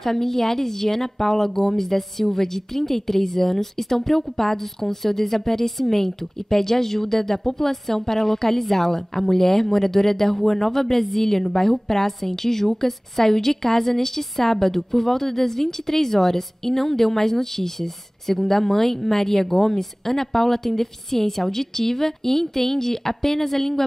Familiares de Ana Paula Gomes da Silva, de 33 anos, estão preocupados com seu desaparecimento e pede ajuda da população para localizá-la. A mulher, moradora da rua Nova Brasília, no bairro Praça, em Tijucas, saiu de casa neste sábado por volta das 23 horas e não deu mais notícias. Segundo a mãe, Maria Gomes, Ana Paula tem deficiência auditiva e entende apenas a língua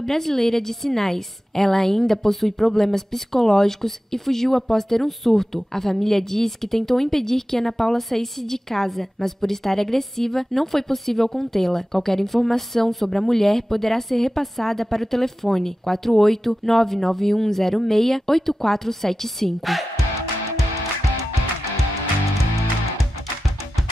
brasileira de sinais. Ela ainda possui problemas psicológicos e fugiu após ter um surto. A família diz que tentou impedir que Ana Paula saísse de casa, mas por estar agressiva, não foi possível contê-la. Qualquer informação sobre a mulher poderá ser repassada para o telefone 48 99106 8475.